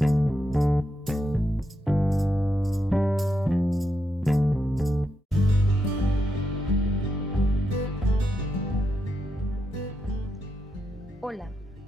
Hola,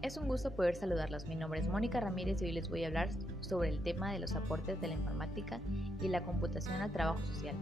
es un gusto poder saludarlos. Mi nombre es Mónica Ramírez y hoy les voy a hablar sobre el tema de los aportes de la informática y la computación al trabajo social.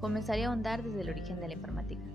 Comenzaré a ahondar desde el origen de la informática.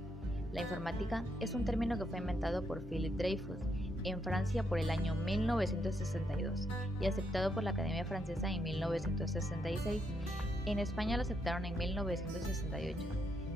La informática es un término que fue inventado por Philip Dreyfus en Francia por el año 1962 y aceptado por la Academia Francesa en 1966. En España lo aceptaron en 1968.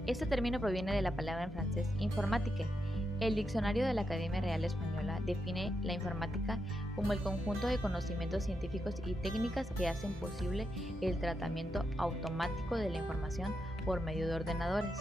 Este término proviene de la palabra en francés informática. El diccionario de la Academia Real Española define la informática como el conjunto de conocimientos científicos y técnicas que hacen posible el tratamiento automático de la información por medio de ordenadores.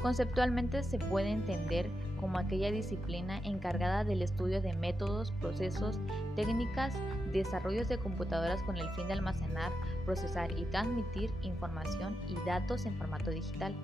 Conceptualmente se puede entender como aquella disciplina encargada del estudio de métodos, procesos, técnicas, desarrollos de computadoras con el fin de almacenar, procesar y transmitir información y datos en formato digital.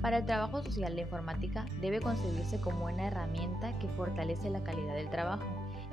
Para el trabajo social, la informática debe concebirse como una herramienta que fortalece la calidad del trabajo,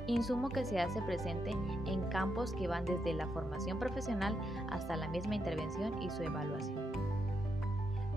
insumo que se hace presente en campos que van desde la formación profesional hasta la misma intervención y su evaluación.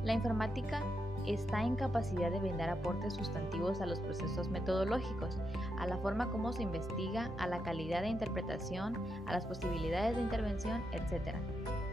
La informática está en capacidad de brindar aportes sustantivos a los procesos metodológicos, a la forma como se investiga, a la calidad de interpretación, a las posibilidades de intervención, etc.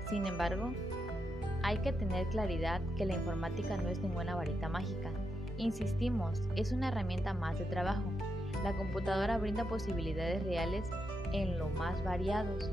Sin embargo, hay que tener claridad que la informática no es ninguna varita mágica. Insistimos, es una herramienta más de trabajo. La computadora brinda posibilidades reales en lo más variados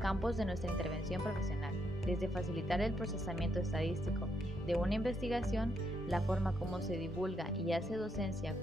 campos de nuestra intervención profesional desde facilitar el procesamiento estadístico de una investigación, la forma como se divulga y hace docencia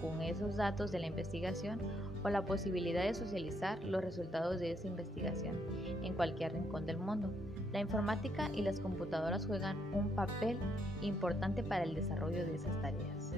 con esos datos de la investigación o la posibilidad de socializar los resultados de esa investigación en cualquier rincón del mundo. La informática y las computadoras juegan un papel importante para el desarrollo de esas tareas.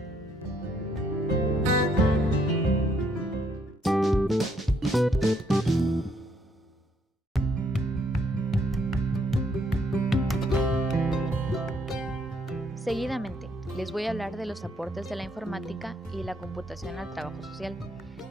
Seguidamente, les voy a hablar de los aportes de la informática y la computación al trabajo social.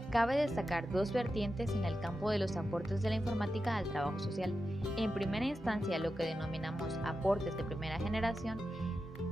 Cabe destacar dos vertientes en el campo de los aportes de la informática al trabajo social. En primera instancia, lo que denominamos aportes de primera generación,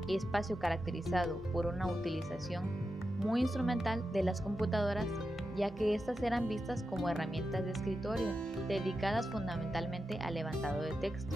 espacio caracterizado por una utilización muy instrumental de las computadoras, ya que éstas eran vistas como herramientas de escritorio, dedicadas fundamentalmente al levantado de texto.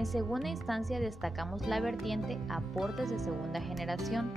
En segunda instancia destacamos la vertiente aportes de segunda generación,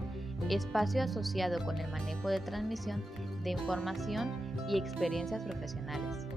espacio asociado con el manejo de transmisión de información y experiencias profesionales.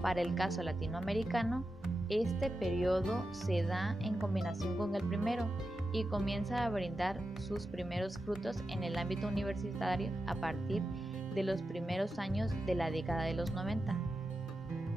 Para el caso latinoamericano, este periodo se da en combinación con el primero y comienza a brindar sus primeros frutos en el ámbito universitario a partir de los primeros años de la década de los 90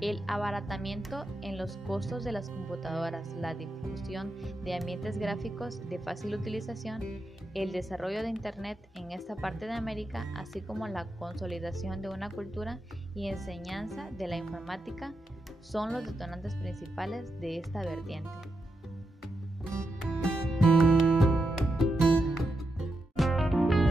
el abaratamiento en los costos de las computadoras, la difusión de ambientes gráficos de fácil utilización, el desarrollo de Internet en esta parte de América, así como la consolidación de una cultura y enseñanza de la informática son los detonantes principales de esta vertiente.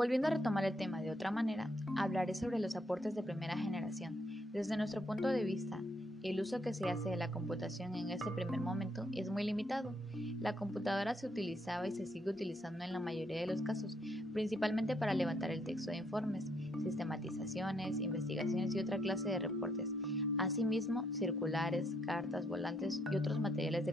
Volviendo a retomar el tema de otra manera, hablaré sobre los aportes de primera generación. Desde nuestro punto de vista, el uso que se hace de la computación en este primer momento es muy limitado. La computadora se utilizaba y se sigue utilizando en la mayoría de los casos, principalmente para levantar el texto de informes, sistematizaciones, investigaciones y otra clase de reportes. Asimismo, circulares, cartas, volantes y otros materiales de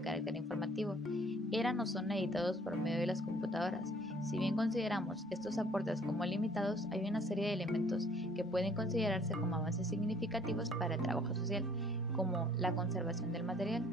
carácter informativo eran o son editados por medio de las computadoras. Si bien consideramos estos aportes como limitados, hay una serie de elementos que pueden considerarse como avances significativos para el trabajo social, como la conservación del material.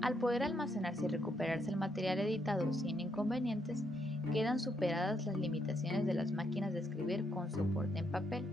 Al poder almacenarse y recuperarse el material editado sin inconvenientes, quedan superadas las limitaciones de las máquinas de escribir con soporte en papel.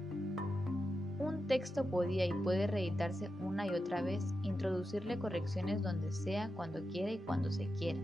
Un texto podía y puede reeditarse una y otra vez, introducirle correcciones donde sea, cuando quiera y cuando se quiera.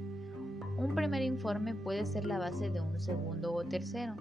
Un primer informe puede ser la base de un segundo o tercero,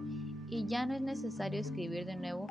y ya no es necesario escribir de nuevo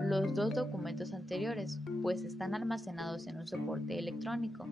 los dos documentos anteriores, pues están almacenados en un soporte electrónico.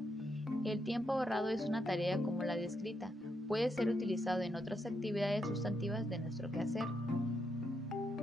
El tiempo ahorrado es una tarea como la descrita, puede ser utilizado en otras actividades sustantivas de nuestro quehacer.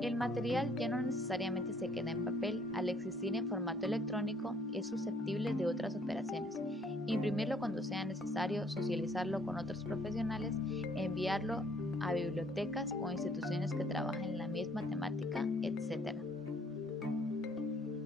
El material ya no necesariamente se queda en papel, al existir en formato electrónico es susceptible de otras operaciones. Imprimirlo cuando sea necesario, socializarlo con otros profesionales, enviarlo a bibliotecas o instituciones que trabajen en la misma temática, etc.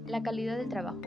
La calidad del trabajo.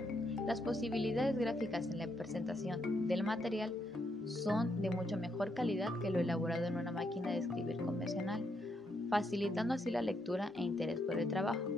Las posibilidades gráficas en la presentación del material son de mucho mejor calidad que lo elaborado en una máquina de escribir convencional facilitando así la lectura e interés por el trabajo.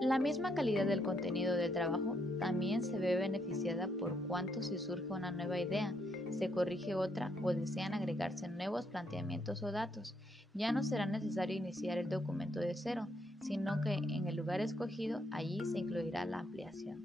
La misma calidad del contenido del trabajo también se ve beneficiada por cuanto si surge una nueva idea, se corrige otra o desean agregarse nuevos planteamientos o datos. Ya no será necesario iniciar el documento de cero, sino que en el lugar escogido allí se incluirá la ampliación.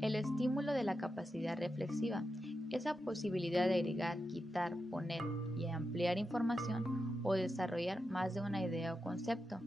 El estímulo de la capacidad reflexiva esa posibilidad de agregar, quitar, poner y ampliar información o desarrollar más de una idea o concepto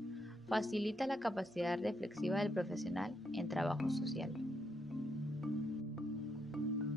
facilita la capacidad reflexiva del profesional en trabajo social.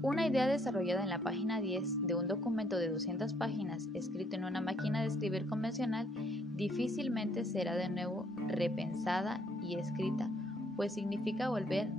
Una idea desarrollada en la página 10 de un documento de 200 páginas escrito en una máquina de escribir convencional difícilmente será de nuevo repensada y escrita, pues significa volver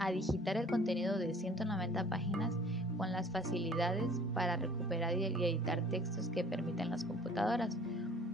a digitar el contenido de 190 páginas con las facilidades para recuperar y editar textos que permiten las computadoras.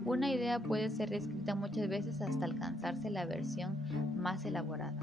Una idea puede ser reescrita muchas veces hasta alcanzarse la versión más elaborada.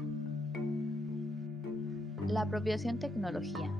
La apropiación tecnología.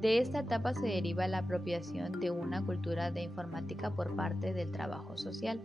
De esta etapa se deriva la apropiación de una cultura de informática por parte del trabajo social.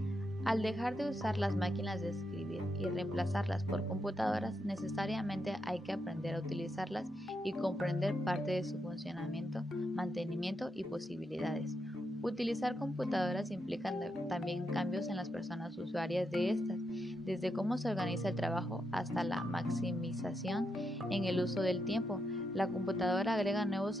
Al dejar de usar las máquinas de escribir y reemplazarlas por computadoras, necesariamente hay que aprender a utilizarlas y comprender parte de su funcionamiento, mantenimiento y posibilidades. Utilizar computadoras implica también cambios en las personas usuarias de estas, desde cómo se organiza el trabajo hasta la maximización en el uso del tiempo. La computadora agrega nuevos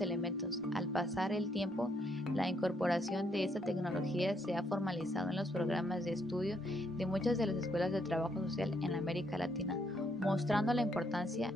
elementos. Al pasar el tiempo, la incorporación de esta tecnología se ha formalizado en los programas de estudio de muchas de las escuelas de trabajo social en América Latina, mostrando la importancia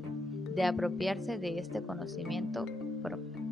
de apropiarse de este conocimiento propio.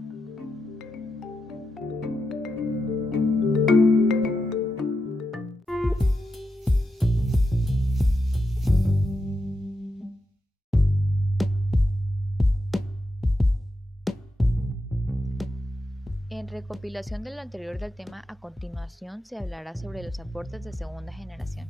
Recopilación de lo anterior del tema, a continuación se hablará sobre los aportes de segunda generación.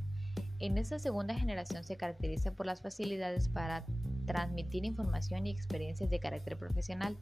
En esta segunda generación se caracteriza por las facilidades para transmitir información y experiencias de carácter profesional.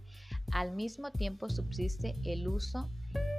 Al mismo tiempo subsiste el uso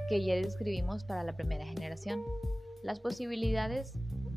que ya describimos para la primera generación. Las posibilidades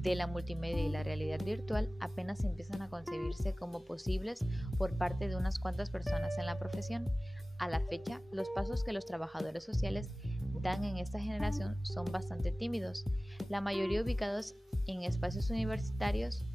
de la multimedia y la realidad virtual apenas empiezan a concebirse como posibles por parte de unas cuantas personas en la profesión. A la fecha, los pasos que los trabajadores sociales dan en esta generación son bastante tímidos, la mayoría ubicados en espacios universitarios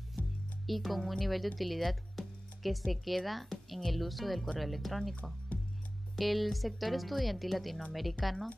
y con un nivel de utilidad que se queda en el uso del correo electrónico. El sector estudiantil latinoamericano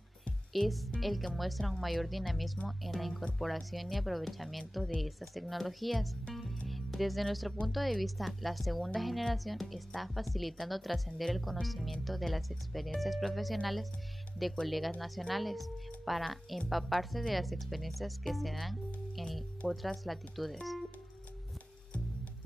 es el que muestra un mayor dinamismo en la incorporación y aprovechamiento de estas tecnologías. Desde nuestro punto de vista, la segunda generación está facilitando trascender el conocimiento de las experiencias profesionales de colegas nacionales para empaparse de las experiencias que se dan en otras latitudes.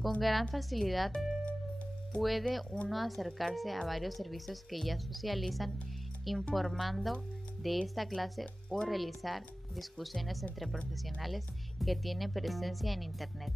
Con gran facilidad puede uno acercarse a varios servicios que ya socializan informando de esta clase o realizar discusiones entre profesionales que tienen presencia en Internet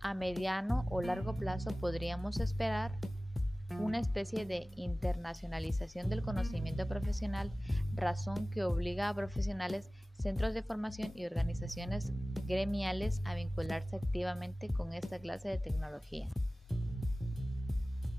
a mediano o largo plazo podríamos esperar una especie de internacionalización del conocimiento profesional, razón que obliga a profesionales, centros de formación y organizaciones gremiales a vincularse activamente con esta clase de tecnología.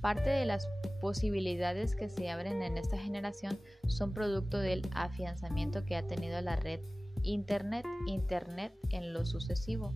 Parte de las posibilidades que se abren en esta generación son producto del afianzamiento que ha tenido la red Internet, Internet en lo sucesivo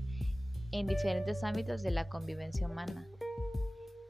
en diferentes ámbitos de la convivencia humana.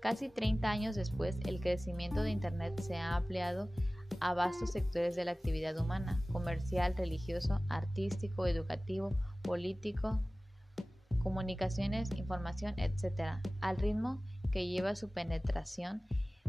Casi 30 años después, el crecimiento de Internet se ha ampliado a vastos sectores de la actividad humana, comercial, religioso, artístico, educativo, político, comunicaciones, información, etc., al ritmo que lleva su penetración,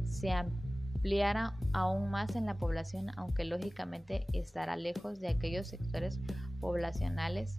se ampliará aún más en la población, aunque lógicamente estará lejos de aquellos sectores poblacionales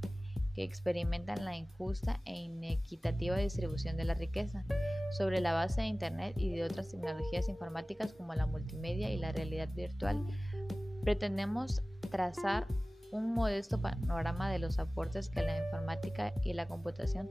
que experimentan la injusta e inequitativa distribución de la riqueza, sobre la base de Internet y de otras tecnologías informáticas como la multimedia y la realidad virtual, pretendemos trazar un modesto panorama de los aportes que la informática y la computación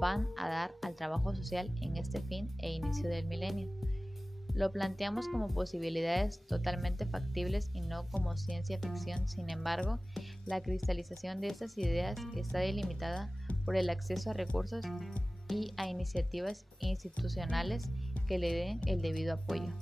van a dar al trabajo social en este fin e inicio del milenio. Lo planteamos como posibilidades totalmente factibles y no como ciencia ficción. Sin embargo, la cristalización de estas ideas está delimitada por el acceso a recursos y a iniciativas institucionales que le den el debido apoyo.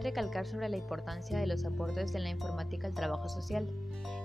Recalcar sobre la importancia de los aportes de la informática al trabajo social.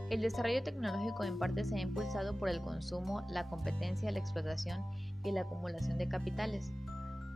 El desarrollo tecnológico en parte se ha impulsado por el consumo, la competencia, la explotación y la acumulación de capitales,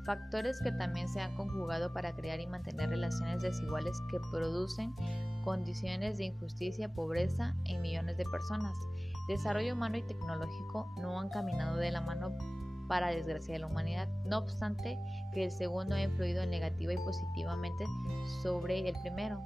factores que también se han conjugado para crear y mantener relaciones desiguales que producen condiciones de injusticia, pobreza en millones de personas. Desarrollo humano y tecnológico no han caminado de la mano para desgracia de la humanidad, no obstante que el segundo ha influido negativa y positivamente sobre el primero,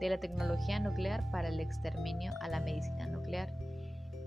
de la tecnología nuclear para el exterminio a la medicina nuclear.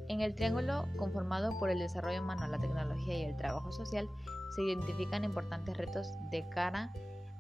En el triángulo conformado por el desarrollo humano, la tecnología y el trabajo social, se identifican importantes retos de cara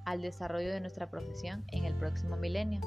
al desarrollo de nuestra profesión en el próximo milenio.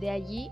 De allí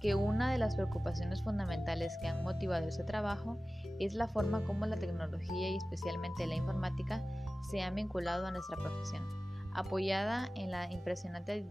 que una de las preocupaciones fundamentales que han motivado ese trabajo es la forma como la tecnología y especialmente la informática se han vinculado a nuestra profesión, apoyada en la impresionante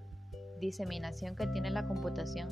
diseminación que tiene la computación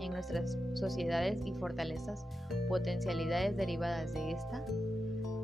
en nuestras sociedades y fortalezas, potencialidades derivadas de esta,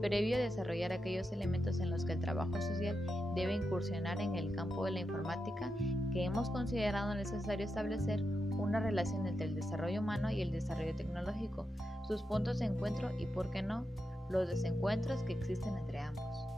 previo a desarrollar aquellos elementos en los que el trabajo social debe incursionar en el campo de la informática que hemos considerado necesario establecer una relación entre el desarrollo humano y el desarrollo tecnológico, sus puntos de encuentro y, por qué no, los desencuentros que existen entre ambos.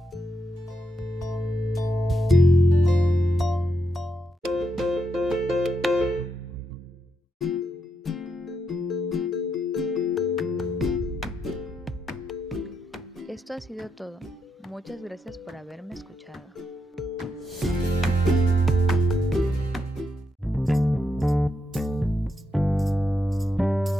Esto ha sido todo. Muchas gracias por haberme escuchado.